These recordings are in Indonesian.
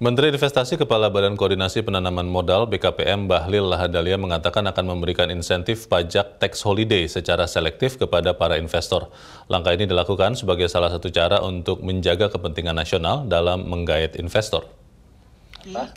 Menteri Investasi Kepala Badan Koordinasi Penanaman Modal BKPM Bahlil Lahadalia mengatakan akan memberikan insentif pajak tax holiday secara selektif kepada para investor. Langkah ini dilakukan sebagai salah satu cara untuk menjaga kepentingan nasional dalam menggait investor.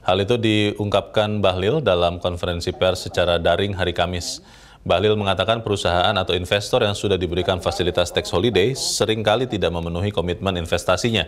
Hal itu diungkapkan Bahlil dalam konferensi pers secara daring hari Kamis. Bahlil mengatakan perusahaan atau investor yang sudah diberikan fasilitas tax holiday sering kali tidak memenuhi komitmen investasinya.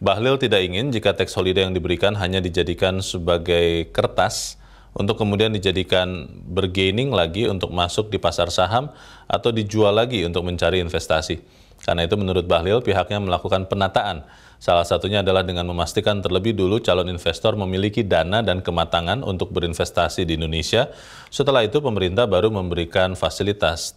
Bahlil tidak ingin jika tax holiday yang diberikan hanya dijadikan sebagai kertas untuk kemudian dijadikan bergaining lagi untuk masuk di pasar saham atau dijual lagi untuk mencari investasi. Karena itu menurut Bahlil pihaknya melakukan penataan. Salah satunya adalah dengan memastikan terlebih dulu calon investor memiliki dana dan kematangan untuk berinvestasi di Indonesia. Setelah itu pemerintah baru memberikan fasilitas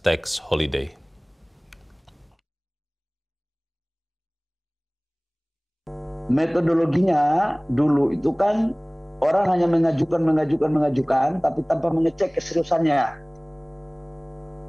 tax holiday. Metodologinya dulu itu kan orang hanya mengajukan, mengajukan, mengajukan, tapi tanpa mengecek keseriusannya.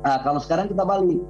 Nah, kalau sekarang kita balik,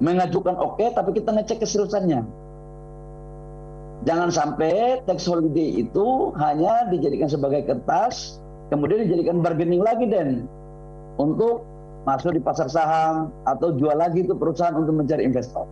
mengajukan oke, okay, tapi kita ngecek keseriusannya. Jangan sampai tax holiday itu hanya dijadikan sebagai kertas, kemudian dijadikan bargaining lagi dan untuk masuk di pasar saham atau jual lagi itu perusahaan untuk mencari investor.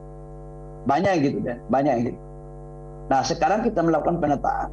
Banyak gitu dan banyak gitu. Nah, sekarang kita melakukan penataan.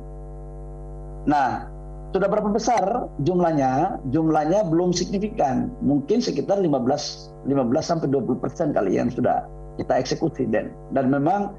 Nah, sudah berapa besar jumlahnya? Jumlahnya belum signifikan. Mungkin sekitar 15 15 sampai 20 persen kali yang sudah kita eksekusi dan dan memang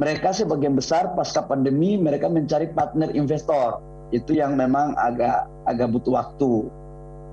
mereka sebagian besar pasca pandemi mereka mencari partner investor itu yang memang agak agak butuh waktu.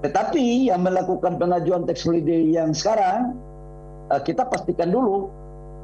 Tetapi yang melakukan pengajuan tax holiday yang sekarang eh, kita pastikan dulu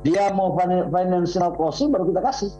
dia mau financial closing baru kita kasih.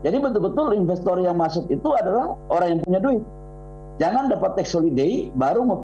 Jadi betul-betul investor yang masuk itu adalah orang yang punya duit. Jangan dapat tax holiday baru